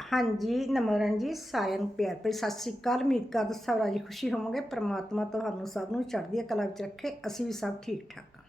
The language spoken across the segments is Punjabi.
ਹਾਂਜੀ ਨਮਰਨ ਜੀ, ਸਾਰਿਆਂ ਨੂੰ ਪਿਆਰ ਭਰੀ ਸਤਿ ਸ੍ਰੀ ਅਕਾਲ। ਉਮੀਦ ਕਰਦਾ ਸਭ ਰਾਜੀ ਖੁਸ਼ੀ ਹੋਵੋਗੇ। ਪ੍ਰਮਾਤਮਾ ਤੁਹਾਨੂੰ ਸਭ ਨੂੰ ਚੜ੍ਹਦੀ ਕਲਾ ਵਿੱਚ ਰੱਖੇ। ਅਸੀਂ ਵੀ ਸਭ ਠੀਕ ਠਾਕ ਹਾਂ।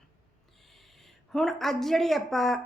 ਹੁਣ ਅੱਜ ਜਿਹੜੀ ਆਪਾਂ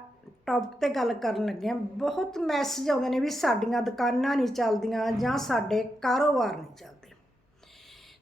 ਟੌਪਿਕ ਤੇ ਗੱਲ ਕਰਨ ਲੱਗੇ ਹਾਂ, ਬਹੁਤ ਮੈਸੇਜ ਆਉਂਦੇ ਨੇ ਵੀ ਸਾਡੀਆਂ ਦੁਕਾਨਾਂ ਨਹੀਂ ਚੱਲਦੀਆਂ ਜਾਂ ਸਾਡੇ ਕਾਰੋਬਾਰ ਨਹੀਂ ਚੱਲਦੇ।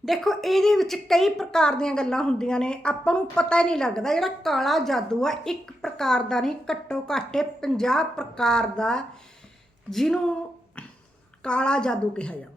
ਦੇਖੋ, ਇਹਦੇ ਵਿੱਚ ਕਈ ਪ੍ਰਕਾਰ ਦੀਆਂ ਗੱਲਾਂ ਹੁੰਦੀਆਂ ਨੇ। ਆਪਾਂ ਨੂੰ ਪਤਾ ਹੀ ਨਹੀਂ ਲੱਗਦਾ ਜਿਹੜਾ ਕਾਲਾ ਜਾਦੂ ਆ, ਇੱਕ ਪ੍ਰਕਾਰ ਦਾ ਨਹੀਂ, ਘੱਟੋ ਘੱਟ 50 ਪ੍ਰਕਾਰ ਦਾ ਜਿਹਨੂੰ ਕਾਲਾ ਜਾਦੂ ਕਿਹਾ ਜਾਂਦਾ।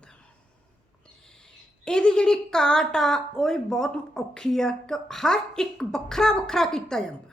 ਇਹਦੀ ਜਿਹੜੀ ਕਾਟ ਆ, ਉਹ ਵੀ ਬਹੁਤ ਔਖੀ ਆ ਕਿ ਹਰ ਇੱਕ ਵੱਖਰਾ ਵੱਖਰਾ ਕੀਤਾ ਜਾਂਦਾ।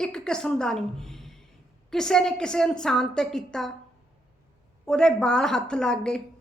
ਇੱਕ ਕਿਸਮ ਦਾ ਨਹੀਂ। ਕਿਸੇ ਨੇ ਕਿਸੇ ਇਨਸਾਨ ਤੇ ਕੀਤਾ। ਉਹਦੇ ਵਾਲ ਹੱਥ ਲੱਗ ਗਏ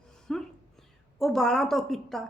ਉਹ ਵਾਲਾਂ ਤੋਂ ਕੀਤਾ।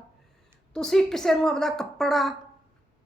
ਤੁਸੀਂ ਕਿਸੇ ਨੂੰ ਆਪਦਾ ਕੱਪੜਾ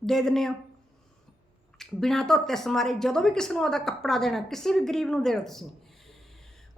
ਦੇ ਦਿੰਦੇ ਹੋ। ਬਿਨਾਂ ਧੋਤੇ ਸਮਾਰੇ ਜਦੋਂ ਵੀ ਕਿਸੇ ਨੂੰ ਆਪਦਾ ਕੱਪੜਾ ਦੇਣਾ, ਕਿਸੇ ਵੀ ਗਰੀਬ ਨੂੰ ਦੇਣਾ ਤੁਸੀਂ।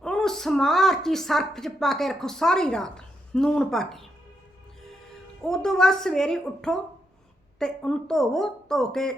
ਉਹਨੂੰ ਸਮਾਰ ਚ ਸਰਫ ਚ ਪਾ ਕੇ ਰੱਖੋ ਸਾਰੀ ਰਾਤ, ਨੂਣ ਪਾ ਕੇ। ਉਦੋਂ ਬਾਅਦ ਸਵੇਰੇ ਉੱਠੋ ਤੇ ਉਹਨੂੰ ਧੋਵੋ, ਧੋ ਕੇ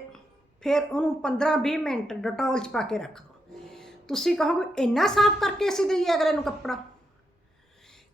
ਫਿਰ ਉਹਨੂੰ 15-20 ਮਿੰਟ ਡਟੋਲ ਚ ਪਾ ਕੇ ਰੱਖ ਦਿਓ ਤੁਸੀਂ ਕਹੋਗੇ, ਇੰਨਾ ਸਾਫ਼ ਕਰਕੇ ਅਸੀਂ ਦਈਏ ਅਗਲੇ ਨੂੰ ਕੱਪੜਾ?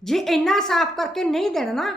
ਜੇ ਇੰਨਾ ਸਾਫ਼ ਕਰਕੇ ਨਹੀਂ ਦੇਣਾ ਨਾ,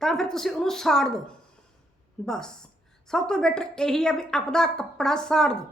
ਤਾਂ ਫਿਰ ਤੁਸੀਂ ਉਹਨੂੰ ਸਾੜ ਦਿਓ ਬਸ। ਸਭ ਤੋਂ ਬੈਟਰ ਇਹੀ ਆ ਵੀ ਆਪਦਾ ਕੱਪੜਾ ਸਾੜ ਦਿਓ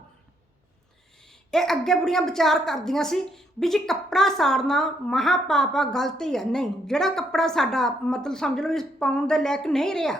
ਇਹ ਅੱਗੇ ਬੁੜੀਆਂ ਵਿਚਾਰ ਕਰਦੀਆਂ ਸੀ ਵੀ ਜੀ ਕੱਪੜਾ ਸਾੜਨਾ ਮਹਾ ਪਾਪਾ ਗਲਤੀ ਆ। ਨਹੀਂ, ਜਿਹੜਾ ਕੱਪੜਾ ਸਾਡਾ ਮਤਲਬ ਸਮਝ ਲਓ ਵੀ ਪਾਉਣ ਦੇ ਲਾਇਕ ਨਹੀਂ ਰਿਹਾ,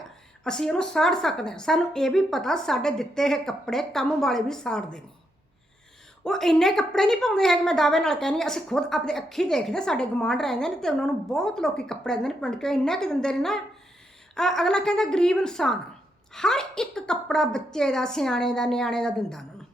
ਅਸੀਂ ਉਹਨੂੰ ਸਾੜ ਸਕਦੇ ਹਾਂ। ਸਾਨੂੰ ਇਹ ਵੀ ਪਤਾ ਸਾਡੇ ਦਿੱਤੇ ਹੋਏ ਕੱਪੜੇ ਕੰਮ ਵਾਲੇ ਵੀ ਸਾੜਦੇ ਨੇ। ਉਹ ਇੰਨੇ ਕੱਪੜੇ ਨਹੀਂ ਪਾਉਂਦੇ ਹੈਗੇ, ਮੈਂ ਦਾਅਵੇ ਨਾਲ ਕਹਿੰਦੀ ਅਸੀਂ ਖੁਦ ਆਪਣੇ ਅੱਖੀ ਦੇਖਦੇ, ਸਾਡੇ ਗਮਾਂਡ ਰਹਿੰਦੇ ਨੇ ਤੇ ਉਹਨਾਂ ਨੂੰ ਬਹੁਤ ਲੋਕੀ ਕੱਪੜੇ ਦਿੰਦੇ ਨੇ, ਪਿੰਡ ਚੋਂ ਇੰਨਾ ਕਿ ਦਿੰਦੇ ਨੇ ਨਾ। ਅਗਲਾ ਕਹਿੰਦਾ ਗਰੀਬ ਇਨਸਾਨ, ਹਰ ਇੱਕ ਕੱਪੜਾ ਬੱਚੇ ਦਾ, ਸਿਆਣੇ ਦਾ, ਨਿਆਣੇ ਦਾ ਦਿੰਦਾ ਉਹਨਾਂ ਨੂੰ।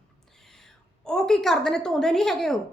ਉਹ ਕੀ ਕਰਦੇ ਨੇ? ਧੋਂਦੇ ਨਹੀਂ ਹੈਗੇ ਉਹ।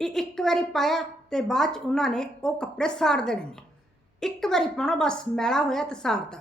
ਇਹ ਇੱਕ ਵਾਰੀ ਪਾਇਆ ਤੇ ਬਾਅਦ ਚ ਉਹਨਾਂ ਨੇ ਉਹ ਕੱਪੜੇ ਸਾੜ ਦੇਣੇ ਨੇ। ਇੱਕ ਵਾਰੀ ਪਾਉਣਾ, ਬਸ ਮੈਲਾ ਹੋਇਆ ਤੇ ਸਾੜਤਾ।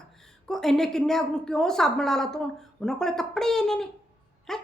ਕੋ ਇੰਨੇ ਕਿੰਨੇ ਨੂੰ ਕਿਉਂ ਸਾਬਣ ਵਾਲਾ ਧੋਣ? ਉਹਨਾਂ ਕੋਲੇ ਕੱਪੜੇ ਹੀ ਇੰਨੇ ਨੇ, ਹੈ?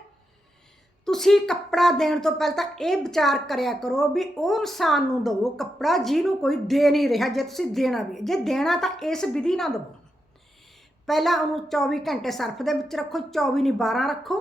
ਤੁਸੀਂ ਕੱਪੜਾ ਦੇਣ ਤੋਂ ਪਹਿਲਾਂ ਤਾਂ ਇਹ ਵਿਚਾਰ ਕਰਿਆ ਕਰੋ ਵੀ ਉਹ ਇਨਸਾਨ ਨੂੰ ਦਿਓ ਕੱਪੜਾ ਜਿਹਨੂੰ ਕੋਈ ਦੇ ਨਹੀਂ ਰਿਹਾ, ਜੇ ਤੁਸੀਂ ਦੇਣਾ ਵੀ ਜੇ ਦੇਣਾ ਤਾਂ ਇਸ ਵਿਧੀ ਨਾਲ ਦਿਓ ਪਹਿਲਾਂ ਉਹਨੂੰ 24 ਘੰਟੇ ਸਰਫ ਦੇ ਵਿੱਚ ਰੱਖੋ 24 ਨਹੀਂ 12 ਰੱਖੋ।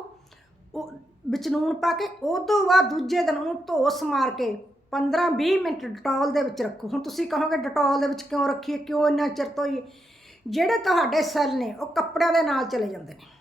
ਉਹ ਵਿੱਚ ਨੂਣ ਪਾ ਕੇ, ਉਹ ਤੋਂ ਬਾਅਦ ਦੂਜੇ ਦਿਨ ਉਹਨੂੰ ਧੋ ਸਮਾਰ ਕੇ 15-20 ਮਿੰਟ ਡਟੋਲ ਦੇ ਵਿੱਚ ਰੱਖੋ। ਹੁਣ ਤੁਸੀਂ ਕਹੋਗੇ ਡਟੋਲ ਦੇ ਵਿੱਚ ਕਿਉਂ ਰੱਖੀਏ, ਕਿਉਂ ਇੰਨਾ ਚਿਰ ਧੋਈਏ ਜਿਹੜੇ ਤੁਹਾਡੇ ਸੈੱਲ ਨੇ, ਉਹ ਕੱਪੜਿਆਂ ਦੇ ਨਾਲ ਚਲੇ ਜਾਂਦੇ ਨੇ।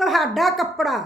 ਤੁਹਾਡਾ ਕੱਪੜਾ,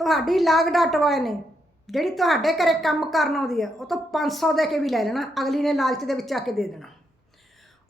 ਤੁਹਾਡੀ ਲਾਗ ਡੱਟ ਵਾਲੇ ਨੇ, ਜਿਹੜੀ ਤੁਹਾਡੇ ਘਰੇ ਕੰਮ ਕਰਨ ਆਉਂਦੀ ਹੈ ਉਹ ਤੋਂ 500 ਦੇ ਕੇ ਵੀ ਲੈ ਲੈਣਾ, ਅਗਲੀ ਨੇ ਲਾਲਚ ਦੇ ਵਿੱਚ ਆ ਕੇ ਦੇ ਦੇਣਾ।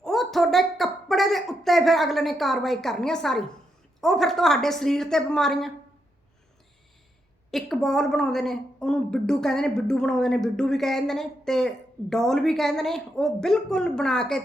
ਉਹ ਤੁਹਾਡੇ ਕੱਪੜੇ ਦੇ ਉੱਤੇ ਫਿਰ ਅਗਲੇ ਨੇ ਕਾਰਵਾਈ ਕਰਨੀ ਆ ਸਾਰੀ। ਉਹ ਫਿਰ ਤੁਹਾਡੇ ਸਰੀਰ ਤੇ ਬਿਮਾਰੀਆਂ। ਇੱਕ ਬੋਲ ਬਣਾਉਂਦੇ ਨੇ, ਉਹਨੂੰ ਬਿੱਡੂ ਕਹਿੰਦੇ ਨੇ, ਬਿੱਡੂ ਬਣਾਉਂਦੇ ਨੇ, ਬਿੱਡੂ ਵੀ ਕਹਿੰਦੇ ਨੇ ਤੇ ਡੋਲ ਵੀ ਕਹਿੰਦੇ ਨੇ, ਉਹ ਬਿਲਕੁਲ ਬਣਾ ਕੇ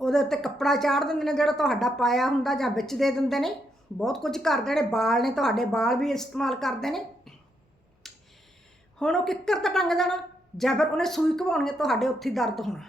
ਉਹਦੇ ਉੱਤੇ ਕੱਪੜਾ ਚਾੜ ਦਿੰਦੇ ਨੇ ਜਿਹੜਾ ਤੁਹਾਡਾ ਪਾਇਆ ਹੁੰਦਾ ਜਾਂ ਵਿੱਚ ਦੇ ਦਿੰਦੇ ਨੇ। ਬਹੁਤ ਕੁਝ ਕਰਦੇ ਨੇ, ਬਾਲ ਨੇ ਤੁਹਾਡੇ ਬਾਲ ਵੀ ਇਸਤੇਮਾਲ ਕਰਦੇ ਨੇ। ਹੁਣ ਉਹ ਕਿੱਕਰ ਤੇ ਟੰਗ ਜਾਣਾ, ਜਾਂ ਫਿਰ ਉਹਨੇ ਸੂਈ ਘਵਾਉਣੀ ਤੁਹਾਡੇ ਉੱਥੇ ਹੀ ਦਰਦ ਹੋਣਾ।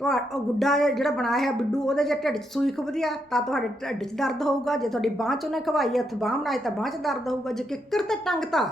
ਤੁਹਾ ਉਹ ਗੁੱਡਾ ਜਿਹੜਾ ਬਣਾਇਆ ਹੈ ਬਿੱਡੂ, ਉਹਦੇ ਜੇ ਢਿੱਡ 'ਚ ਸੂਈ ਖੁੱਭਦੀ ਆ, ਤਾਂ ਤੁਹਾਡੇ ਢਿੱਡ 'ਚ ਦਰਦ ਹੋਊਗਾ। ਜੇ ਤੁਹਾਡੀ ਬਾਂਹ 'ਚ ਉਹਨੇ ਖਵਾਈ ਹੈ ਉੱਥੇ ਬਾਂਹ ਬਣਾਈ, ਤਾਂ ਬਾਂਹ 'ਚ ਦਰਦ ਹੋਊਗਾ। ਜੇ ਕਿੱਕਰ ਤੇ ਟੰਗਤਾ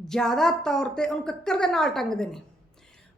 ਜ਼ਿਆਦਾ ਤੌਰ ਤੇ ਉਹਨੂੰ ਕਿੱਕਰ ਦੇ ਨਾਲ ਟੰਗਦੇ ਨੇ।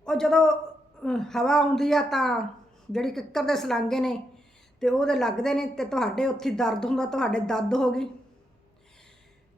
ਉਹ ਜਦੋਂ ਹਵਾ ਆਉਂਦੀ ਆ, ਤਾਂ ਜਿਹੜੀ ਕਿੱਕਰ ਦੇ ਸਲਾਂਗੇ ਨੇ, ਤੇ ਉਹਦੇ ਲੱਗਦੇ ਨੇ, ਤੇ ਤੁਹਾਡੇ ਉੱਥੇ ਦਰਦ ਹੁੰਦਾ, ਤੁਹਾਡੇ ਦੱਦ ਹੋ ਗਈ।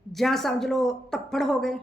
ਜਾਂ ਸਮਝ ਲਓ, ਤੱਪੜ ਹੋ ਗਏ।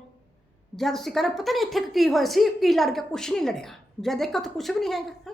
ਜਾਂ ਤੁਸੀਂ ਕਹਿੰਦੇ, ਪਤਾ ਨਹੀਂ ਇੱਥੇ ਕੀ ਹੋਇਆ ਸੀ, ਕੀ ਲੜ ਗਿਆ, ਕੁਛ ਨਹੀਂ ਲੜਿਆ। ਜਦ ਦੇਖੋ ਤਾਂ ਕੁਛ ਵੀ ਨਹੀਂ ਹੈਗਾ ਹੈਂ।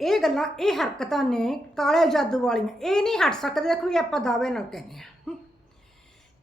ਇਹ ਗੱਲਾਂ ਇਹ ਹਰਕਤਾਂ ਨੇ ਕਾਲੇ ਜਾਦੂ ਵਾਲੀਆਂ ਇਹ ਨਹੀਂ ਹਟ ਸਕਦੇ ਦੇਖੋ ਵੀ ਆਪਾਂ ਦਾਅਵੇ ਨਾਲ ਕਹਿੰਦੇ ਹਾਂ ਹਮ।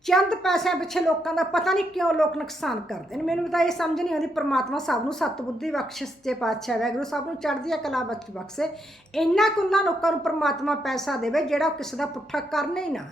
ਚੰਦ ਪੈਸਿਆਂ ਪਿੱਛੇ ਲੋਕਾਂ ਦਾ ਪਤਾ ਨਹੀਂ ਕਿਉਂ ਲੋਕ ਨੁਕਸਾਨ ਕਰਦੇ ਨੇ ਮੈਨੂੰ ਤਾਂ ਇਹ ਸਮਝ ਨਹੀਂ ਆਉਂਦੀ ਪ੍ਰਮਾਤਮਾ ਸਭ ਨੂੰ ਸਤ ਬੁੱਧੀ ਬਖਸ਼ੇ ਸੱਚੇ ਪਾਤਸ਼ਾਹ ਵੈਗੁਰੂ ਸਭ ਨੂੰ ਚੜ੍ਹਦੀ ਕਲਾ ਬਖਸ਼ ਬਖਸ਼ੇ ਇੰਨਾ ਕੁ ਲੋਕਾਂ ਨੂੰ ਪ੍ਰਮਾਤਮਾ ਪੈਸਾ ਦੇਵੇ ਜਿਹੜਾ ਉਹ ਕਿਸੇ ਦਾ ਪੁੱਠਾ ਕਰਨਾ ਹੀ ਨਾ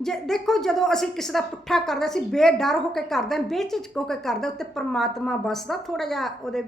ਜੇ ਦੇਖੋ ਜਦੋਂ ਅਸੀਂ ਕਿਸੇ ਦਾ ਪੁੱਠਾ ਕਰਦੇ ਅਸੀਂ ਬੇਡਰ ਹੋ ਕੇ ਕਰਦੇ ਹਾਂ ਬੇਝਿਜਕ ਹੋ ਕੇ ਕਰਦੇ ਹਾਂ, ਉੱਤੇ ਪ੍ਰਮਾਤਮਾ ਬਸਦਾ ਥੋੜਾ ਜਿਹਾ ਉਹਦੇ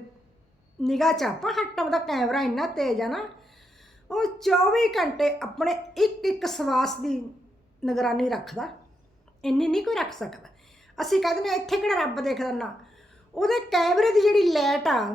ਨਿਗਾਹ ਚ ਆਪਾਂ ਹੱਟ ਉਹਦਾ ਕੈਮਰਾ ਇੰਨਾ ਤੇਜ਼ ਆ ਨਾ, ਉਹ 24 ਘੰਟੇ ਆਪਣੇ ਇੱਕ ਇੱਕ ਸਵਾਸ ਦੀ ਨਿਗਰਾਨੀ ਰੱਖਦਾ, ਇੰਨੀ ਨਹੀਂ ਕੋਈ ਰੱਖ ਸਕਦਾ। ਅਸੀਂ ਕਹਿੰਦੇ ਨੇ ਇੱਥੇ ਕਿਹੜਾ ਰੱਬ ਦੇਖਦਾ ਨਾ, ਉਹਦੇ ਕੈਮਰੇ ਦੀ ਜਿਹੜੀ ਲਾਈਟ ਆ,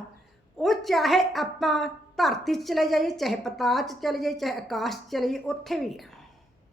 ਉਹ ਚਾਹੇ ਆਪਾਂ ਧਰਤੀ 'ਚ ਚਲੇ ਜਾਈਏ, ਚਾਹੇ ਪਤਾਲ 'ਚ ਚਲੇ ਜਾਈਏ, ਚਾਹੇ ਆਕਾਸ਼ 'ਚ ਚਲੇ ਜਾਈਏ, ਉੱਥੇ ਵੀ ਆ।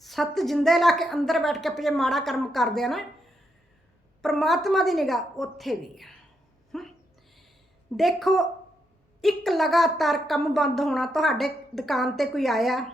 ਸੱਤ ਜਿੰਦੇ ਲਾ ਕੇ ਅੰਦਰ ਬੈਠ ਕੇ ਆਪਣੇ ਮਾੜਾ ਕਰਮ ਕਰਦੇ ਆ ਨਾ, ਪਰਮਾਤਮਾ ਦੀ ਨਿਗਾਹ ਉੱਥੇ ਵੀ ਆ। ਦੇਖੋ ਇੱਕ ਲਗਾਤਾਰ ਕੰਮ ਬੰਦ ਹੋਣਾ ਤੁਹਾਡੇ ਦੁਕਾਨ ਤੇ ਕੋਈ ਆਇਆ?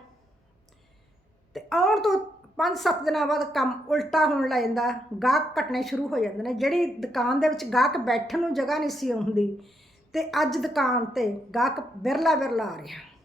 ਤੇ ਆਉਣ ਤੋਂ 5-7 ਦਿਨਾਂ ਬਾਅਦ ਕੰਮ ਉਲਟਾ ਹੋਣ ਲੱਗ ਜਾਂਦਾ, ਗਾਹਕ ਘਟਣੇ ਸ਼ੁਰੂ ਹੋ ਜਾਂਦੇ ਨੇ। ਜਿਹੜੀ ਦੁਕਾਨ ਦੇ ਵਿੱਚ ਗਾਹਕ ਬੈਠਣ ਨੂੰ ਜਗ੍ਹਾ ਨਹੀਂ ਸੀ ਹੁੰਦੀ, ਤੇ ਅੱਜ ਦੁਕਾਨ ਤੇ ਗਾਹਕ ਵਿਰਲਾ ਵਿਰਲਾ ਆ ਰਿਹਾ।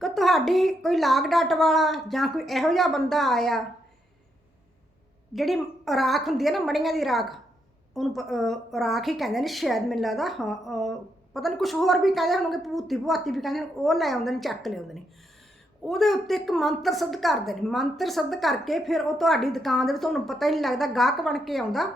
ਕਿ ਤੁਹਾਡੀ ਕੋਈ ਲਾਗ ਡਾਟ ਵਾਲਾ ਜਾਂ ਕੋਈ ਇਹੋ ਜਿਹਾ ਬੰਦਾ ਆਇਆ, ਜਿਹੜੀ ਰਾਖ ਹੁੰਦੀ ਹੈ ਨਾ, ਮੜੀਆਂ ਦੀ ਰਾਖ, ਉਹਨੂੰ ਪ- ਰਾਖ ਹੀ ਕਹਿੰਦੇ ਨੇ ਸ਼ਾਇਦ ਮੈਨੂੰ ਲੱਗਦਾ, ਹਾਂ ਪਤਾ ਨਹੀਂ ਕੁਝ ਹੋਰ ਵੀ ਕਹਿੰਦੇ ਹੋਣਗੇ ਭੂਤੀ ਭੂਆਤੀ ਵੀ ਕਹਿੰਦੇ ਉਹ ਲੈ ਆਉਂਦੇ ਨੇ ਚੱਕ ਲਿਆਉਂਦੇ ਨੇ। ਉਹਦੇ ਉੱਤੇ ਇੱਕ ਮੰਤਰ ਸਿੱਧ ਕਰਦੇ ਨੇ। ਮੰਤਰ ਸਿੱਧ ਕਰਕੇ ਫਿਰ ਉਹ ਤੁਹਾਡੀ ਦੁਕਾਨ ਦੇ ਵਿੱਚ ਤੁਹਾਨੂੰ ਪਤਾ ਹੀ ਨਹੀਂ ਲੱਗਦਾ ਗਾਹਕ ਬਣ ਕੇ ਆਉਂਦਾ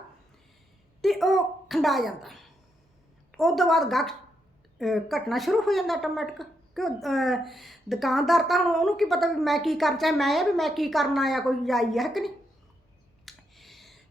ਤੇ ਉਹ ਖੰਡਾ ਜਾਂਦਾ। ਉਹ ਤੋਂ ਬਾਅਦ ਗਾਹਕ ਅਹ, ਘਟਣਾ ਸ਼ੁਰੂ ਹੋ ਜਾਂਦਾ ਆਟੋਮੈਟਿਕ ਕਿ ਉਹ, ਦੁਕਾਨਦਾਰ ਤਾਂ ਹੁਣ ਉਹਨੂੰ ਕੀ ਪਤਾ ਵੀ ਮੈਂ ਕੀ ਕਰ ਚਾਹੇ ਮੈਂ ਆ ਵੀ ਮੈਂ ਕੀ ਕਰਨ ਆਇਆ ਕੋਈ ਆਈ ਹੈ ਕਿ ਨਹੀਂ?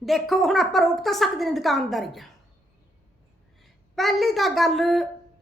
ਦੇਖੋ ਹੁਣ ਆਪਾਂ ਰੋਕ ਤਾਂ ਸਕਦੇ ਨੇ ਦੁਕਾਨਦਾਰੀ ਆ। ਪਹਿਲੀ ਤਾਂ ਗੱਲ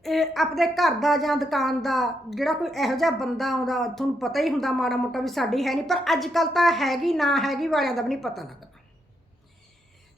ਇਹ ਆਪਣੇ ਘਰ ਦਾ ਜਾਂ ਦੁਕਾਨ ਦਾ ਜਿਹੜਾ ਕੋਈ ਇਹੋ ਜਿਹਾ ਬੰਦਾ ਆਉਂਦਾ, ਤੁਹਾਨੂੰ ਪਤਾ ਹੀ ਹੁੰਦਾ ਮਾੜਾ ਮੋਟਾ ਵੀ ਸਾਡੀ ਹੈ ਨਹੀਂ, ਪਰ ਅੱਜ ਕੱਲ ਤਾਂ ਹੈਗੀ ਨਾ ਹੈਗੀ ਵਾਲਿਆਂ ਦਾ ਵੀ ਨਹੀਂ ਪਤਾ ਲੱਗਦਾ।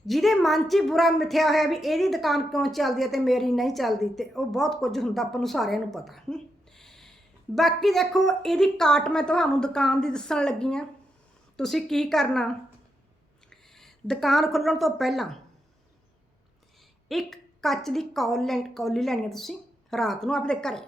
ਜਿਹਦੇ ਮਨ 'ਚ ਹੀ ਬੁਰਾ ਮਿਥਿਆ ਹੋਇਆ ਵੀ ਇਹਦੀ ਦੁਕਾਨ ਕਿਉਂ ਚੱਲਦੀ ਹੈ ਤੇ ਮੇਰੀ ਨਹੀਂ ਚੱਲਦੀ, ਤੇ ਉਹ ਬਹੁਤ ਕੁਝ ਹੁੰਦਾ ਆਪਾਂ ਨੂੰ ਸਾਰਿਆਂ ਨੂੰ ਪਤਾ। ਬਾਕੀ ਦੇਖੋ, ਇਹਦੀ ਕਾਟ ਮੈਂ ਤੁਹਾਨੂੰ ਦੁਕਾਨ ਦੀ ਦੱਸਣ ਲੱਗੀ ਆ ਤੁਸੀਂ ਕੀ ਕਰਨਾ? ਦੁਕਾਨ ਖੁੱਲਣ ਤੋਂ ਪਹਿਲਾਂ ਇੱਕ ਕੱਚ ਦੀ ਕੌਲ ਲੈ ਕੌਲੀ ਲੈਣੀ ਹੈ ਤੁਸੀਂ। ਰਾਤ ਨੂੰ ਆਪਣੇ ਘਰੇ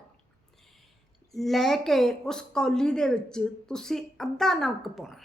ਲੈ ਕੇ ਉਸ ਕੌਲੀ ਦੇ ਵਿੱਚ ਤੁਸੀਂ ਅੱਧਾ ਨਮਕ ਪਾਉਣਾ।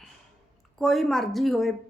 ਕੋਈ ਮਰਜ਼ੀ ਹੋਵੇ,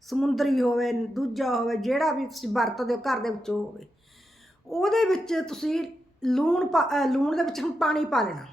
ਸਮੁੰਦਰੀ ਹੋਵੇ, ਦੂਜਾ ਹੋਵੇ, ਜਿਹੜਾ ਵੀ ਤੁਸੀਂ ਵਰਤਦੇ ਹੋ ਘਰ ਦੇ ਵਿੱਚ ਹੋਵੇ। ਉਹਦੇ ਵਿੱਚ ਤੁਸੀਂ ਲੂਣ ਪਾ- ਲੂਣ ਦੇ ਵਿੱਚ ਹੁਣ ਪਾਣੀ ਪਾ ਲੈਣਾ।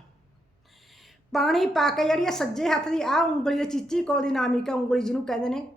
ਪਾਣੀ ਪਾ ਕੇ ਜਿਹੜੀ ਇਹ ਸੱਜੇ ਹੱਥ ਦੀ ਆਹ ਉਂਗਲੀ ਦੇ ਚੀਚੀ ਕੋਲ ਦੀ ਨਾਮਿਕਾ ਉਂਗਲੀ ਜਿਹਨੂੰ ਕਹਿੰਦੇ ਨੇ,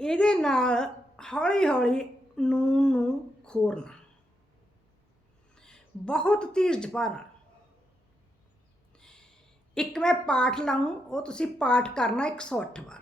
ਇਹਦੇ ਨਾਲ ਹੌਲੀ ਹੌਲੀ ਨੂਨ ਨੂੰ ਖੋਰਨਾ। ਬਹੁਤ ਧੀਰਜ ਭਾਣਾ ਇੱਕ ਮੈਂ ਪਾਠ ਲਾਉਂ ਉਹ ਤੁਸੀਂ ਪਾਠ ਕਰਨਾ 108 ਵਾਰ।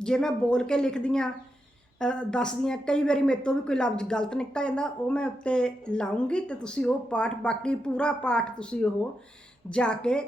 ਜੇ ਮੈਂ ਬੋਲ ਕੇ ਲਿਖਦੀ ਲਿਖਦੀਆਂ ਦੱਸਦੀ ਦੱਸਦੀਆਂ, ਕਈ ਵਾਰੀ ਮੇਰੇ ਤੋਂ ਵੀ ਕੋਈ ਲਫ਼ਜ਼ ਗਲਤ ਨਿਕਲ ਜਾਂਦਾ, ਉਹ ਮੈਂ ਉੱਤੇ ਲਾਉਂਗੀ ਤੇ ਤੁਸੀਂ ਉਹ ਪਾਠ, ਬਾਕੀ ਪੂਰਾ ਪਾਠ ਤੁਸੀਂ ਉਹ ਜਾ ਕੇ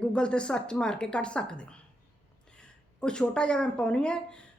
ਗੂਗਲ ਤੇ ਸਰਚ ਮਾਰ ਕੇ ਕੱਢ ਸਕਦੇ ਹੋ। ਉਹ ਛੋਟਾ ਜਿਹਾ ਮੈਂ ਪਾਉਣੀ ਹੈ,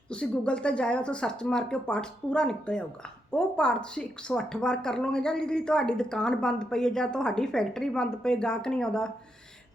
ਤੁਸੀਂ ਗੂਗਲ ਤੇ ਜਾਇਓ ਤਾਂ ਸਰਚ ਮਾਰ ਕੇ ਉਹ ਪਾਠ ਪੂਰਾ ਨਿਕਲ ਆਊਗਾ। ਉਹ ਪਾਠ ਤੁਸੀਂ 108 ਵਾਰ ਕਰ ਲਓਗੇ ਜਾਂ ਜਿਹੜੀ ਤੁਹਾਡੀ ਦੁਕਾਨ ਬੰਦ ਪਈ ਹੈ ਜਾਂ ਤੁਹਾਡੀ ਫੈਕਟਰੀ ਬੰਦ ਪਈ ਗਾਹਕ ਨਹੀਂ ਆਉਂਦਾ,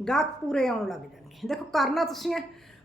ਗਾਹਕ ਪੂਰੇ ਆਉਣ ਲੱਗ ਜਾਣਗੇ। ਦੇਖੋ, ਕਰਨਾ ਤੁਸੀਂ ਹੈ,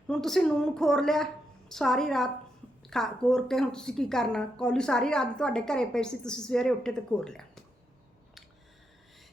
ਹੁਣ ਤੁਸੀਂ ਨੂਨ ਖੋਰ ਲਿਆ, ਸਾਰੀ ਰਾਤ ਖਾ ਖੋਰ ਕੇ ਹੁਣ ਤੁਸੀਂ ਕੀ ਕਰਨਾ? ਕੌਲੀ ਸਾਰੀ ਰਾਤ ਤੁਹਾਡੇ ਘਰੇ ਪਈ ਸੀ, ਤੁਸੀਂ ਸਵੇਰੇ ਉੱਠੇ ਤੇ ਖੋਰ ਲਿਆ।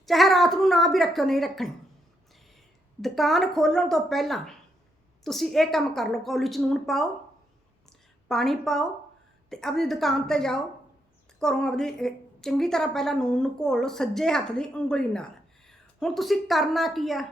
ਚਾਹੇ ਰਾਤ ਨੂੰ ਨਾ ਵੀ ਰੱਖਿਓ, ਨਹੀਂ ਰੱਖਣੀ। ਦੁਕਾਨ ਖੋਲਣ ਤੋਂ ਪਹਿਲਾਂ ਤੁਸੀਂ ਇਹ ਕੰਮ ਕਰ ਲਓ, ਕੌਲੀ ਚ ਨੂਨ ਪਾਓ, ਪਾਣੀ ਪਾਓ ਤੇ ਆਪਣੀ ਦੁਕਾਨ ਤੇ ਜਾਓ। ਘਰੋਂ ਆਪਣੀ ਇਹ, ਚੰਗੀ ਤਰ੍ਹਾਂ ਪਹਿਲਾਂ ਨੂਨ ਨੂੰ ਘੋਲ ਲਓ ਸੱਜੇ ਹੱਥ ਦੀ ਉਂਗਲੀ ਨਾਲ। ਹੁਣ ਤੁਸੀਂ ਕਰਨਾ ਕੀ ਆ?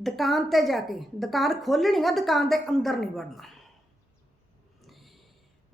ਦੁਕਾਨ ਤੇ ਜਾ ਕੇ ਦੁਕਾਨ ਖੋਲਣੀ ਆ ਦੁਕਾਨ ਦੇ ਅੰਦਰ ਨਹੀਂ ਵੜਨਾ।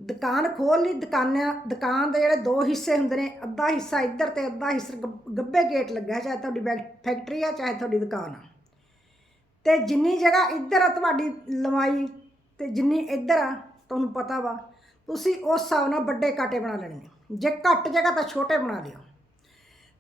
ਦੁਕਾਨ ਖੋਲ ਲਈ ਦੁਕਾਨਾਂ ਦੁਕਾਨ ਦੇ ਜਿਹੜੇ ਦੋ ਹਿੱਸੇ ਹੁੰਦੇ ਨੇ ਅੱਧਾ ਹਿੱਸਾ ਇੱਧਰ ਤੇ ਅੱਧਾ ਹਿੱਸਾ ਗੱਬ- ਗੱਬੇ ਗੇਟ ਲੱਗਾ ਚਾਹੇ ਤੁਹਾਡੀ ਬੈਕ- ਫੈਕਟਰੀ ਆ ਚਾਹੇ ਤੁਹਾਡੀ ਦੁਕਾਨ ਆ। ਤੇ ਜਿੰਨੀ ਜਗ੍ਹਾ ਇੱਧਰ ਆ ਤੁਹਾਡੀ ਲੰਬਾਈ ਤੇ ਜਿੰਨੀ ਇੱਧਰ ਆ ਤੁਹਾਨੂੰ ਪਤਾ ਵਾ ਤੁਸੀਂ ਉਸ ਹਿਸਾਬ ਨਾਲ ਵੱਡੇ ਕਾਟੇ ਬਣਾ ਲੈਣੇ ਨੇ ਜੇ ਘੱਟ ਜਗ੍ਹਾ ਤਾਂ ਛੋਟੇ ਬਣਾ ਲਿਓ।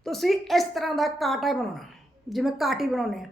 ਤੁਸੀਂ ਇਸ ਤਰ੍ਹਾਂ ਦਾ ਕਾਟਾ ਬਣਾਉਣਾ, ਜਿਵੇਂ ਕਾਟੀ ਬਣਾਉਨੇ ਆ।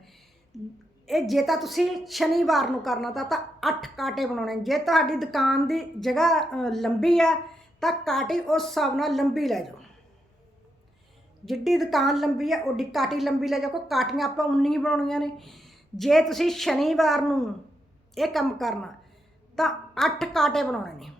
ਇਹ ਜੇ ਤਾਂ ਤੁਸੀਂ ਸ਼ਨੀਵਾਰ ਨੂੰ ਕਰਨਾ, ਤਾਂ ਤਾਂ 8 ਕਾਟੇ ਬਣਾਉਣੇ। ਜੇ ਤੁਹਾਡੀ ਦੁਕਾਨ ਦੀ ਜਗ੍ਹਾ ਲੰਬੀ ਆ, ਤਾਂ ਕਾਟੀ ਉਸ ਹਿਸਾਬ ਨਾਲ ਲੰਬੀ ਲੈ ਜਾਓ। ਜਿੱਡੀ ਦੁਕਾਨ ਲੰਬੀ ਆ, ਓਡੀ ਕਾਟੀ ਲੰਬੀ ਲੈ ਜਾਓ। ਕੋ ਕਾਟੀਆਂ ਆਪਾਂ ਉਨੀ ਹੀ ਬਣਾਉਣੀਆਂ ਨੇ। ਜੇ ਤੁਸੀਂ ਸ਼ਨੀਵਾਰ ਨੂੰ ਇਹ ਕੰਮ ਕਰਨਾ, ਤਾਂ 8 ਕਾਟੇ ਬਣਾਉਣੇ ਨੇ।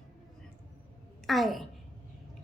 ਐ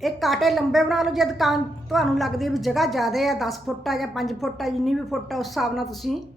ਇਹ ਕਾਟੇ ਲੰਬੇ ਬਣਾ ਲਓ ਜੇ ਦੁਕਾਨ ਤੁਹਾਨੂੰ ਲੱਗਦੀ ਵੀ ਜਗ੍ਹਾ ਜ਼ਿਆਦਾ ਹੈ 10 ਫੁੱਟ ਆ ਜਾਂ 5 ਫੁੱਟ ਆ, ਜਿੰਨੀ ਵੀ ਫੁੱਟ ਆ, ਉਸ ਹਿਸਾਬ ਨਾਲ ਤੁਸੀਂ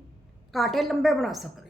ਕਾਟੇ ਲੰਬੇ ਬਣਾ ਸਕਦੇ ਹੋ।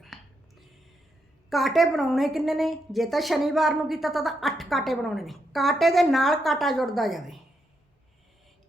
ਕਾਟੇ ਬਣਾਉਣੇ ਕਿੰਨੇ ਨੇ? ਜੇ ਤਾਂ ਸ਼ਨੀਵਾਰ ਨੂੰ ਕੀਤਾ ਤਾਂ ਤਾਂ 8 ਕਾਟੇ ਬਣਾਉਣੇ ਨੇ। ਕਾਟੇ ਦੇ ਨਾਲ ਕਾਟਾ ਜੁੜਦਾ ਜਾਵੇ।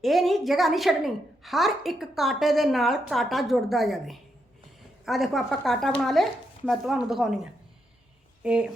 ਇਹ ਨਹੀਂ, ਜਗ੍ਹਾ ਨਹੀਂ ਛੱਡਣੀ। ਹਰ ਇੱਕ ਕਾਟੇ ਦੇ ਨਾਲ ਕਾਟਾ ਜੁੜਦਾ ਜਾਵੇ। ਆ ਦੇਖੋ, ਆਪਾਂ ਕਾਟਾ ਬਣਾ ਲਏ, ਮੈਂ ਤੁਹਾਨੂੰ ਦਿਖਾਉਣੀ ਆ। ਇਹ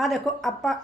ਆ ਦੇਖੋ ਆਪਾਂ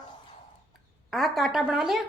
ਆ ਕਾਟਾ ਬਣਾ ਲਿਆ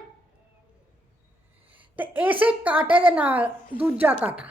ਤੇ ਇਸੇ ਕਾਟੇ ਦੇ ਨਾਲ ਦੂਜਾ ਕਾਟਾ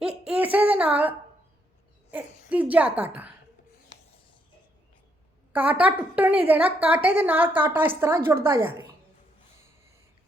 ਇਹ ਇਸੇ ਦੇ ਨਾਲ ਇਹ ਤੀਜਾ ਕਾਟਾ ਕਾਟਾ ਟੁੱਟਣ ਨਹੀਂ ਦੇਣਾ ਕਾਟੇ ਦੇ ਨਾਲ ਕਾਟਾ ਇਸ ਤਰ੍ਹਾਂ ਜੁੜਦਾ ਜਾਵੇ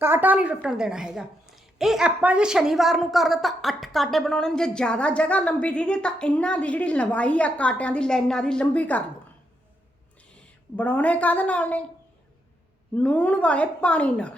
ਕਾਟਾ ਨਹੀਂ ਟੁੱਟਣ ਦੇਣਾ ਹੈਗਾ ਇਹ ਆਪਾਂ ਜੇ ਸ਼ਨੀਵਾਰ ਨੂੰ ਕਰਦੇ ਤਾਂ 8 ਕਾਟੇ ਬਣਾਉਣੇ ਨੇ, ਜੇ ਜ਼ਿਆਦਾ ਜਗ੍ਹਾ ਲੰਬੀ ਦੀ ਤਾਂ ਇਹਨਾਂ ਦੀ ਜਿਹੜੀ ਲੰਬਾਈ ਆ ਕਾਟਿਆਂ ਦੀ, ਲਾਈਨਾਂ ਦੀ ਲੰਬੀ ਕਰ ਲਓ। ਬਣਾਉਣੇ ਕਾਹਦੇ ਨਾਲ ਨੇ? ਨੂਣ ਵਾਲੇ ਪਾਣੀ ਨਾਲ।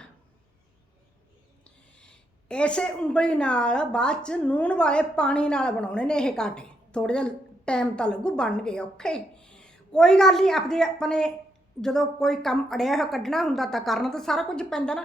ਇਸੇ ਉਂਗਲੀ ਨਾਲ ਬਾਅਦ ਚ ਨੂਣ ਵਾਲੇ ਪਾਣੀ ਨਾਲ ਬਣਾਉਣੇ ਨੇ ਇਹ ਕਾਟੇ। ਥੋੜਾ ਜਿਹਾ ਟਾਈਮ ਤਾਂ ਲੱਗੂ, ਬਣ ਗਏ ਔਖੇ। ਕੋਈ ਗੱਲ ਨਹੀਂ ਆਪਣੇ ਆਪਣੇ ਜਦੋਂ ਕੋਈ ਕੰਮ ਅੜਿਆ ਹੋਇਆ ਕੱਢਣਾ ਹੁੰਦਾ ਤਾਂ ਕਰਨਾ ਤਾਂ ਸਾਰਾ ਕੁਝ ਪੈਂਦਾ ਨਾ।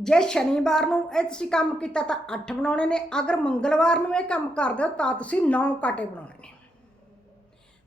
ਜੇ ਸ਼ਨੀਵਾਰ ਨੂੰ ਇਹ ਤੁਸੀਂ ਕੰਮ ਕੀਤਾ ਤਾਂ 8 ਬਣਾਉਣੇ ਨੇ, ਅਗਰ ਮੰਗਲਵਾਰ ਨੂੰ ਇਹ ਕੰਮ ਕਰਦੇ ਹੋ ਤਾਂ ਤੁਸੀਂ 9 ਕਾਟੇ ਬਣਾਉਣੇ ਨੇ।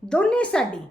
ਦੋਨੇ ਸਾਡੀ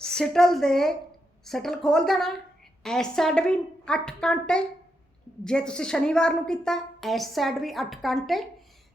ਸਟਲ ਦੇ, ਸਟਲ ਖੋਲ ਦੇਣਾ ਐਸ ਸਾਈਡ ਵੀ 8 ਘੰਟੇ ਜੇ ਤੁਸੀਂ ਸ਼ਨੀਵਾਰ ਨੂੰ ਕੀਤਾ ਐਸ ਸਾਈਡ ਵੀ 8 ਘੰਟੇ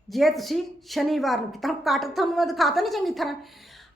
ਜੇ ਤੁਸੀਂ ਸ਼ਨੀਵਾਰ ਨੂੰ ਕੀਤਾ। ਹੁਣ ਕੱਟ ਤੁਹਾਨੂੰ ਮੈਂ ਦਿਖਾਤਾ ਨਾ ਚੰਗੀ ਤਰ੍ਹਾਂ।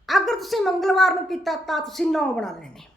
ਅਗਰ ਤੁਸੀਂ ਮੰਗਲਵਾਰ ਨੂੰ ਕੀਤਾ ਤਾਂ ਤੁਸੀਂ 9 ਬਣਾ ਲੈਣੇ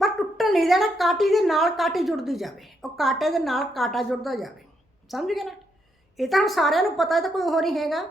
ਪਰ ਟੁੱਟਣ ਨਹੀਂ ਦੇਣਾ, ਕਾਟੀ ਦੇ ਨਾਲ ਕਾਟੀ ਜੁੜਦੀ ਜਾਵੇ। ਉਹ ਕਾਟੇ ਦੇ ਨਾਲ ਕਾਟਾ ਜੁੜਦਾ ਜਾਵੇ। ਸਮਝ ਗਏ ਨਾ? ਇਹ ਤਾਂ ਹੁਣ ਸਾਰਿਆਂ ਨੂੰ ਪਤਾ ਤਾਂ ਕੋਈ ਹੋਰ ਨਹੀਂ ਹੈਗਾ।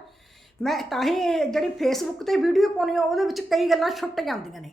ਮੈਂ ਤਾਂ ਹੀ ਜਿਹੜੀ ਫੇਸਬੁੱਕ ਤੇ ਵੀਡੀਓ ਪਾਉਣੀ ਆ ਉਹਦੇ ਵਿੱਚ ਕਈ ਗੱਲਾਂ ਛੁੱਟ ਜਾਂਦੀਆਂ ਨੇ।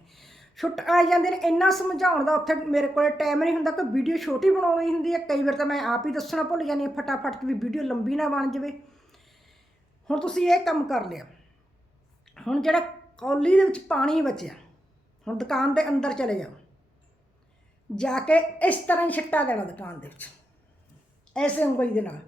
ਛੁੱਟ ਆ ਜਾਂਦੇ ਨੇ, ਇੰਨਾ ਸਮਝਾਉਣ ਦਾ ਉੱਥੇ ਮੇਰੇ ਕੋਲੇ ਟਾਈਮ ਨਹੀਂ ਹੁੰਦਾ ਕਿ ਵੀਡੀਓ ਛੋਟੀ ਬਣਾਉਣੀ ਹੁੰਦੀ ਹੈ। ਕਈ ਵਾਰ ਤਾਂ ਮੈਂ ਆਪ ਹੀ ਦੱਸਣਾ ਭੁੱਲ ਜਾਂਦੀ ਹਾਂ ਫਟਾਫਟ ਵੀ ਵੀਡੀਓ ਲੰਬੀ ਨਾ ਬਣ ਜਾਵੇ। ਹੁਣ ਤੁਸੀਂ ਇਹ ਕੰਮ ਕਰ ਲਿਆ। ਹੁਣ ਜਿਹੜਾ ਕੌਲੀ ਦੇ ਵਿੱਚ ਪਾਣੀ ਬਚਿਆ, ਹੁਣ ਦੁਕਾਨ ਦੇ ਅੰਦਰ ਚਲੇ ਜਾਓ। ਜਾ ਕੇ ਇਸ ਤਰ੍ਹਾਂ ਹੀ ਛਿੱਟਾ ਦੇਣਾ ਦੁਕਾਨ ਦੇ ਵਿੱਚ। ਐਸੇ ਉਂਗਲੀ ਦੇ ਨਾਲ।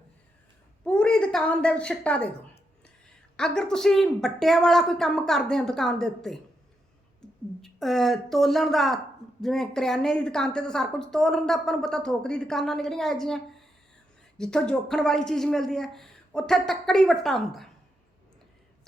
ਪੂਰੀ ਦੁਕਾਨ ਦੇ ਵਿੱਚ ਛਿੱਟਾ ਦੇ ਦਿਓ। ਅਗਰ ਤੁਸੀਂ ਬੱਟਿਆਂ ਵਾਲਾ ਕੋਈ ਕੰਮ ਕਰਦੇ ਹੋ ਦੁਕਾਨ ਦੇ ਉੱਤੇ ਤੋਲਣ ਦਾ, ਜਿਵੇਂ ਕਰਿਆਨੇ ਦੀ ਦੁਕਾਨ ਤੇ ਤਾਂ ਸਾਰਾ ਕੁਝ ਤੋਲ ਹੁੰਦਾ, ਆਪਾਂ ਨੂੰ ਪਤਾ ਥੋਕ ਦੀ ਦੁਕਾਨਾਂ ਨੇ ਜਿਹੜੀਆਂ ਇਹ ਜਿੱਥੋਂ ਜੋਖਣ ਵਾਲੀ ਚੀਜ਼ ਮਿਲਦੀ ਹੈ, ਉੱਥੇ ਤੱਕੜੀ ਵੱਟਾ ਹੁੰਦਾ।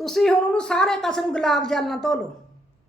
ਤੁਸੀਂ ਹੁਣ ਉਹਨੂੰ ਸਾਰੇ ਪਾਸੇ ਨੂੰ ਗੁਲਾਬ ਜਲ ਨਾਲ ਧੋ ਲਓ।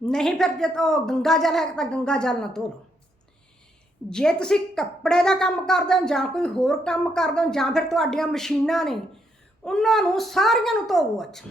ਨਹੀਂ ਫਿਰ ਜੇ ਤਾਂ ਉਹ ਗੰਗਾ ਜਲ ਹੈ ਤਾਂ ਗੰਗਾ ਜਲ ਨਾਲ ਧੋ ਲਓ। ਜੇ ਤੁਸੀਂ ਕੱਪੜੇ ਦਾ ਕੰਮ ਕਰਦੇ ਹੋ ਜਾਂ ਕੋਈ ਹੋਰ ਕੰਮ ਕਰਦੇ ਹੋ ਜਾਂ ਫਿਰ ਤੁਹਾਡੀਆਂ ਮਸ਼ੀਨਾਂ ਨੇ, ਉਹਨਾਂ ਨੂੰ ਸਾਰੀਆਂ ਨੂੰ ਧੋਵੋ ਅੱਜ।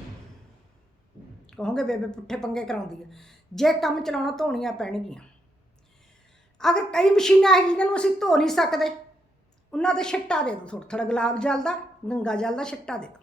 ਕਹੋਗੇ ਬੇਬੇ ਪੁੱਠੇ ਪੰਗੇ ਕਰਾਉਂਦੀ ਹੈ ਜੇ ਕੰਮ ਚਲਾਉਣਾ ਧੋਣੀਆਂ ਪੈਣਗੀਆਂ। ਅਗਰ ਕਈ ਮਸ਼ੀਨਾਂ ਹੈ ਜਿਹਨਾਂ ਨੂੰ ਅਸੀਂ ਧੋ ਨਹੀਂ ਸਕਦੇ, ਉਹਨਾਂ ਤੇ ਛਿੱਟਾ ਦੇ ਦਿਓ ਥੋੜਾ ਥੋੜਾ ਗੁਲਾਬ ਜਲ ਦਾ, ਗੰਗਾ ਜਲ ਦਾ ਛਿੱਟਾ ਦੇ ਦਿਓ।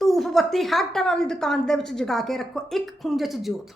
ਧੂਫ ਬੱਤੀ ਹਰ ਟਾਈਮ ਆਪਣੀ ਦੁਕਾਨ ਦੇ ਵਿੱਚ ਜਗਾ ਕੇ ਰੱਖੋ, ਇੱਕ ਖੁੰਝੇ 'ਚ ਜੋਤ।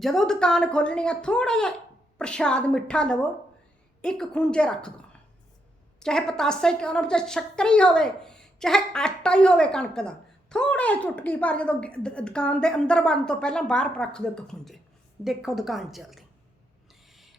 ਜਦੋਂ ਦੁਕਾਨ ਖੋਲਣੀ ਆ ਥੋੜਾ ਜਿਹਾ ਪ੍ਰਸ਼ਾਦ ਮਿੱਠਾ ਲਵੋ, ਇੱਕ ਖੁੰਝੇ ਰੱਖ ਦਿਓ ਚਾਹੇ ਪਤਾਸਾ ਹੀ ਕਿਉਂ ਨਾ ਚਾਹੇ ਸ਼ੱਕਰ ਹੀ ਹੋਵੇ, ਚਾਹੇ ਆਟਾ ਹੀ ਹੋਵੇ ਕਣਕ ਦਾ ਥੋੜਾ ਜਿਹਾ ਚੁਟਕੀ ਭਰ ਜਦੋਂ ਦੁਕਾਨ ਦੇ ਅੰਦਰ ਵੜਨ ਤੋਂ ਪਹਿਲਾਂ ਬਾਹਰ ਰੱਖ ਦਿਓ ਇੱਕ ਖੁੰਝੇ। ਦੇਖੋ ਦੁਕਾਨ ਚੱਲਦੀ।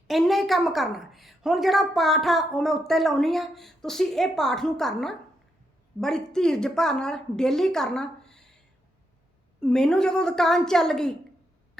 ਇੰਨਾ ਹੀ ਕੰਮ ਕਰਨਾ। ਹੁਣ ਜਿਹੜਾ ਪਾਠ ਆ, ਉਹ ਮੈਂ ਉੱਤੇ ਲਾਉਣੀ ਆ। ਤੁਸੀਂ ਇਹ ਪਾਠ ਨੂੰ ਕਰਨਾ, ਬੜੀ ਧੀਰਜ ਭਾਵ ਨਾਲ ਡੇਲੀ ਕਰਨਾ। ਮੈਨੂੰ ਜਦੋਂ ਦੁਕਾਨ ਚੱਲ ਗਈ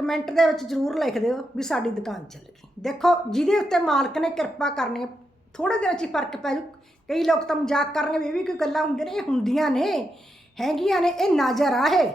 ਕਮੈਂਟ ਦੇ ਵਿੱਚ ਜ਼ਰੂਰ ਲਿਖ ਦਿਓ ਵੀ ਸਾਡੀ ਦੁਕਾਨ ਚੱਲ ਗਈ। ਦੇਖੋ, ਜਿਹਦੇ ਉੱਤੇ ਮਾਲਕ ਨੇ ਕਿਰਪਾ ਕਰਨੀ ਹੈ ਥੋੜੇ ਦਿਨਾਂ 'ਚ ਹੀ ਫ਼ਰਕ ਪੈ ਜੂ। ਕਈ ਲੋਕ ਤਾਂ ਮਜ਼ਾਕ ਕਰਨਗੇ ਵੀ ਇਹ ਵੀ ਕੋਈ ਗੱਲਾਂ ਹੁੰਦੀਆਂ ਨੇ, ਇਹ ਹੁੰਦੀਆਂ ਨੇ, ਹੈਗੀਆਂ ਨੇ, ਇਹ ਨਜ਼ਰ ਆ ਇਹ।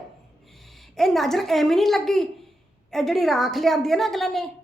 ਇਹ ਨਜ਼ਰ ਐਵੇਂ ਨਹੀਂ ਲੱਗੀ। ਇਹ ਜਿਹੜੀ ਰਾਖ ਲਿਆਂਦੀ ਹੈ ਨਾ ਅਗਲੇ ਨੇ,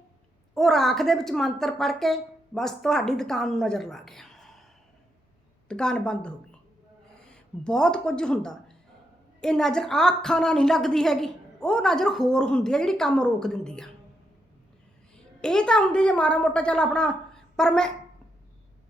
ਉਹ ਰਾਖ ਦੇ ਵਿੱਚ ਮੰਤਰ ਪੜ੍ਹ ਕੇ ਬਸ ਤੁਹਾਡੀ ਦੁਕਾਨ ਨੂੰ ਨਜ਼ਰ ਲਾ ਗਿਆ। ਦੁਕਾਨ ਬੰਦ ਹੋ ਗਈ। ਬਹੁਤ ਕੁਝ ਹੁੰਦਾ। ਇਹ ਨਜ਼ਰ ਆਹ ਅੱਖਾਂ ਨਾਲ ਨਹੀਂ ਲੱਗਦੀ ਹੈਗੀ। ਉਹ ਨਜ਼ਰ ਹੋਰ ਹੁੰਦੀ ਆ ਜਿਹੜੀ ਕੰਮ ਰੋਕ ਦਿੰਦੀ ਆ। ਇਹ ਤਾਂ ਹੁੰਦੀ ਜੇ ਮਾੜਾ ਮੋਟਾ ਚੱਲ ਆਪਣਾ, ਪਰ ਮੈਂ,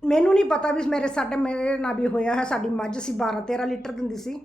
ਮੈਨੂੰ ਨਹੀਂ ਪਤਾ ਵੀ ਮੇਰੇ ਸਾਡੇ, ਮੇਰੇ ਨਾਲ ਵੀ ਹੋਇਆ ਹੈ, ਸਾਡੀ ਮੱਝ ਸੀ 12 13 ਲੀਟਰ ਦਿੰਦੀ ਸੀ।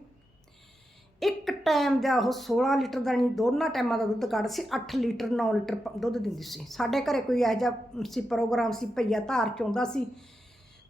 ਇੱਕ ਟਾਈਮ ਦਾ ਉਹ 16 ਲੀਟਰ ਦਾ ਨਹੀਂ, ਦੋਨਾਂ ਟਾਈਮਾਂ ਦਾ ਦੁੱਧ ਕੱਢ ਸੀ 8 ਲੀਟਰ 9 ਲੀਟਰ ਦੁੱਧ ਦਿੰਦੀ ਸੀ। ਸਾਡੇ ਘਰੇ ਕੋਈ ਇਹੋ ਜਿਹਾ ਸੀ ਪ੍ਰੋਗਰਾਮ ਸੀ, ਭਈਆ ਧਾਰ ਚੋਂਦਾ ਸੀ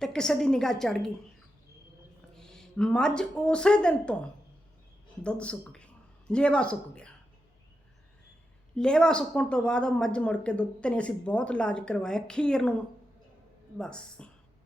ਤੇ ਕਿਸੇ ਦੀ ਨਿਗਾਹ ਚੜ ਗਈ। ਮੱਝ ਉਸੇ ਦਿਨ ਤੋਂ ਦੁੱਧ ਸੁੱਕ ਗਈ, ਲੇਵਾ ਸੁੱਕ ਗਿਆ। ਲੇਵਾ ਸੁੱਕਣ ਤੋਂ ਬਾਅਦ ਉਹ ਮੱਝ ਮੁੜ ਕੇ ਦੁੱਧ ਤੇ ਨਹੀਂ, ਅਸੀਂ ਬਹੁਤ ਇਲਾਜ ਕਰਵਾਇਆ, ਖੀਰ ਨੂੰ। ਬਸ,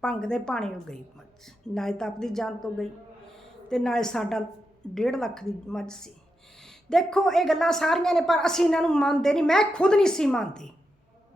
ਭੰਗ ਦੇ ਪਾਣੀ ਹੋ ਗਈ ਮੱਝ। ਨਾਲੇ ਤਾਂ ਆਪਣੀ ਜਾਨ ਤੋਂ ਗਈ ਤੇ ਨਾਲੇ ਸਾਡਾ 1.5 ਲੱਖ ਦੀ ਮੱਝ ਸੀ। ਦੇਖੋ, ਇਹ ਗੱਲਾਂ ਸਾਰੀਆਂ ਨੇ, ਪਰ ਅਸੀਂ ਇਹਨਾਂ ਨੂੰ ਮੰਨਦੇ ਨਹੀਂ। ਮੈਂ ਖੁਦ ਨਹੀਂ ਸੀ ਮੰਨਦੀ।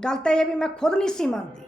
ਗੱਲ ਤਾਂ ਇਹ ਵੀ ਮੈਂ ਖੁਦ ਨਹੀਂ ਸੀ ਮੰਨਦੀ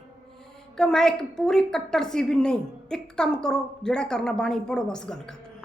ਕਿ ਮੈਂ ਇੱਕ ਪੂਰੀ ਕੱਟੜ ਸੀ ਵੀ ਨਹੀਂ, ਇੱਕ ਕੰਮ ਕਰੋ, ਜਿਹੜਾ ਕਰਨਾ ਬਾਣੀ ਪੜੋ ਬਸ ਗੱਲ ਖਤਮ।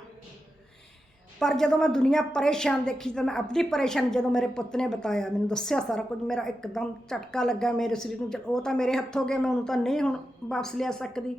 ਪਰ ਜਦੋਂ ਮੈਂ ਦੁਨੀਆ ਪਰੇਸ਼ਾਨ ਦੇਖੀ, ਤਾਂ ਮੈਂ ਆਪਣੀ ਪਰੇਸ਼ਾਨੀ ਜਦੋਂ ਮੇਰੇ ਪੁੱਤ ਨੇ ਬਤਾਇਆ, ਮੈਨੂੰ ਦੱਸਿਆ ਸਾਰਾ ਕੁਝ, ਮੇਰਾ ਇੱਕਦਮ ਝਟਕਾ ਲੱਗਾ, ਮੇਰੇ ਸਰੀਰ ਨੂੰ ਚਲ, ਉਹ ਤਾਂ ਮੇਰੇ ਹੱਥੋਂ ਗਿਆ, ਮੈਂ ਉਹਨੂੰ ਤਾਂ ਨਹੀਂ ਹੁਣ ਵਾਪਸ ਲਿਆ ਸਕਦੀ।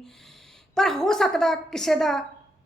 ਪਰ ਹੋ ਸਕਦਾ ਕਿਸੇ ਦਾ,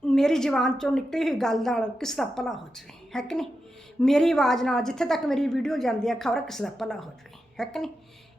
ਮੇਰੀ ਜ਼ੁਬਾਨ ਚੋਂ ਨਿਕਲੀ ਹੋਈ ਗੱਲ ਨਾਲ ਕਿਸੇ ਦਾ ਭਲਾ ਹੋ ਜਾਵੇ, ਹੈ ਕਿ ਨਹੀਂ? ਮੇਰੀ ਆਵਾਜ਼ ਨਾਲ ਜਿੱਥੇ ਤੱਕ ਮੇਰੀ ਵੀਡੀਓ ਜਾਂਦੀ ਹੈ ਖਬਰ ਕਿਸੇ ਦਾ ਭਲਾ ਹੋ ਜਾਵੇ, ਹੈ ਕਿ ਨਹੀਂ?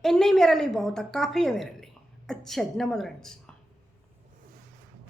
ਇੰਨਾ ਹੀ ਮੇਰੇ ਲਈ ਬਹੁਤ ਆ, ਕਾਫੀ ਹੈ ਮੇਰੇ ਲਈ। ਅੱਛਾ ਜੀ ਨਮਸਕਾਰ ਜੀ।